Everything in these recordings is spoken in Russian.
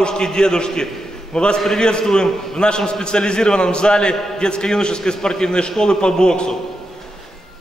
бабушки, дедушки, мы вас приветствуем в нашем специализированном зале детско-юношеской спортивной школы по боксу.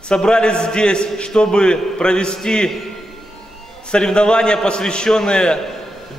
Собрались здесь, чтобы провести соревнования, посвященные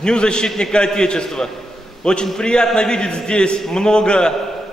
Дню защитника Отечества. Очень приятно видеть здесь много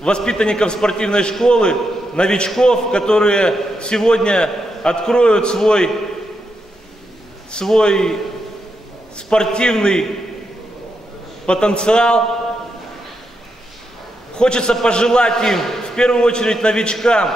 воспитанников спортивной школы, новичков, которые сегодня откроют свой, свой спортивный потенциал. Хочется пожелать им, в первую очередь новичкам,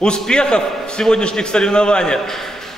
успехов в сегодняшних соревнованиях.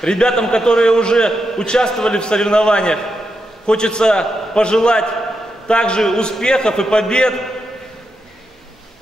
Ребятам, которые уже участвовали в соревнованиях, хочется пожелать также успехов и побед.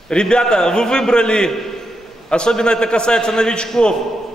Ребята, вы выбрали, особенно это касается новичков,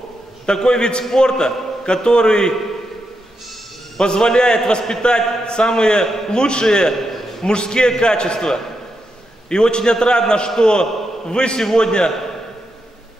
такой вид спорта, который позволяет воспитать самые лучшие мужские качества. И очень отрадно, что вы сегодня,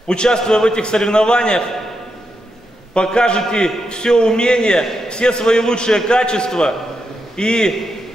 участвуя в этих соревнованиях, покажете все умения, все свои лучшие качества и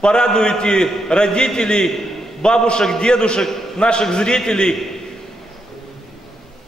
порадуете родителей, бабушек, дедушек, наших зрителей,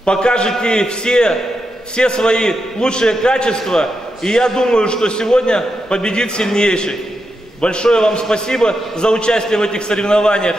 покажете все, все свои лучшие качества, и я думаю, что сегодня победит сильнейший. Большое вам спасибо за участие в этих соревнованиях.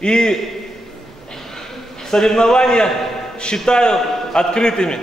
И соревнования считаю открытыми.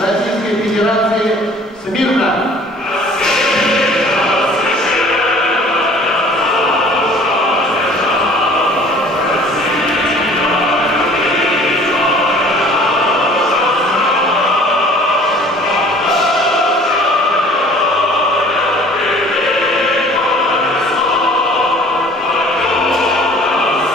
Российской Федерации смирно.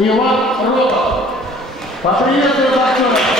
Иван Ротов. Поприветствую боксера.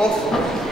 Awful.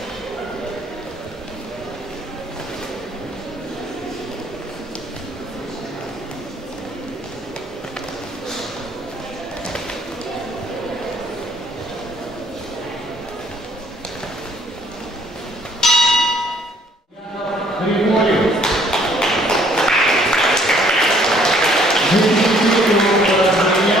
Десятилетнего поражения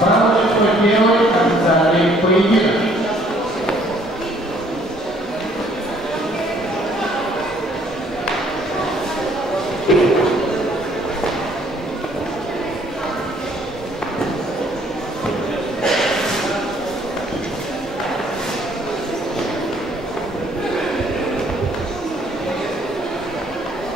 проводит свой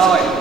はい。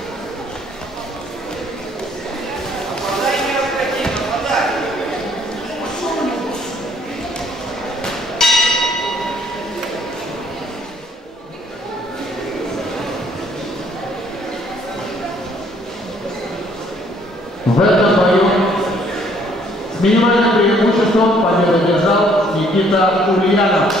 Y Quita Juliana.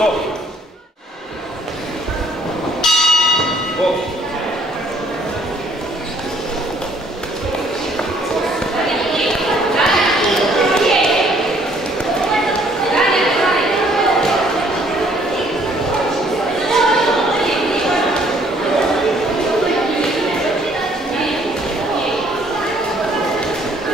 Tokio.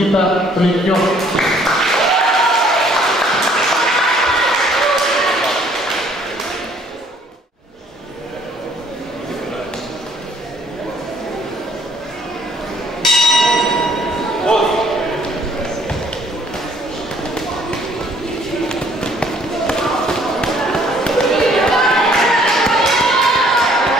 Держал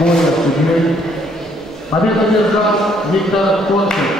боя судьей, победу одержал Виктор Концев.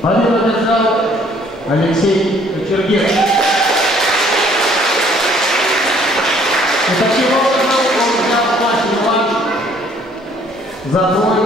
Победу одержал Алексей Кочергин. И таким образом он взял платину за проигрыш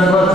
চিন্তা করা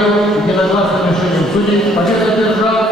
В этом бою единогласным решением судей победу одержал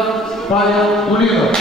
Павел Улинов.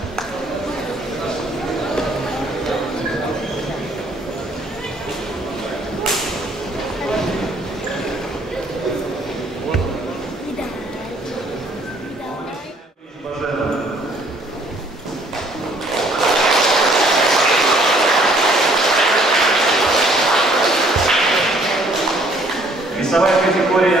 Весовая категория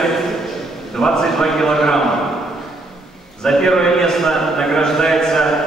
22 килограмма. За первое место награждается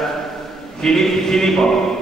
Филипп Филиппов.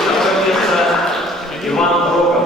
Второе место Иван Роков.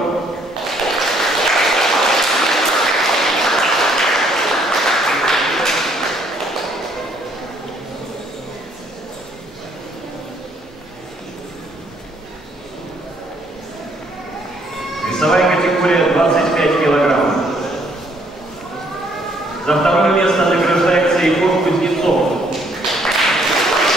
Весовая категория 25 килограммов.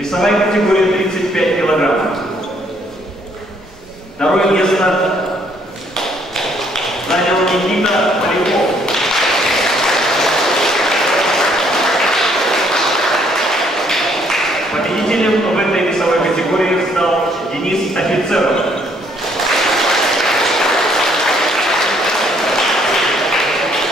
Весовая категория 35 килограммов. Второе место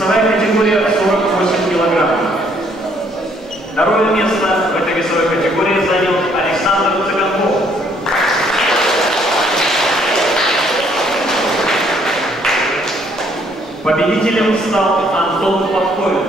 Весовая категория 48 килограмм. Второе место в этой весовой категории занял Александр Цыганков. Победителем стал Антон Платковин.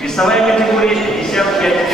Весовая категория 55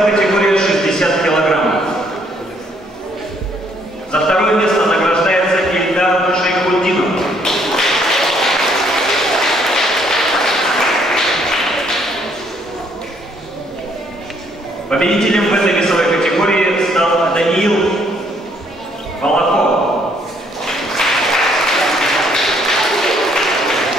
vai pedir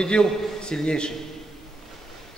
победил сильнейший.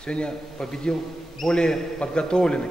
Сегодня победил более подготовленный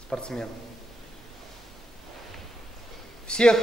спортсмен. Всех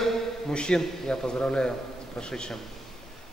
мужчин я поздравляю с прошедшим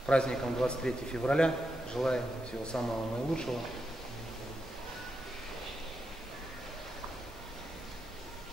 праздником 23 февраля. Желаю всего самого наилучшего.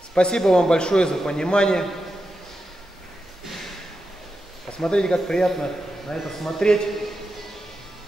Спасибо вам большое за понимание. Посмотрите, как приятно на это смотреть.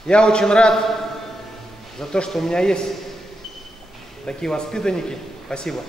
Я очень рад за то, что у меня есть такие воспитанники. Спасибо.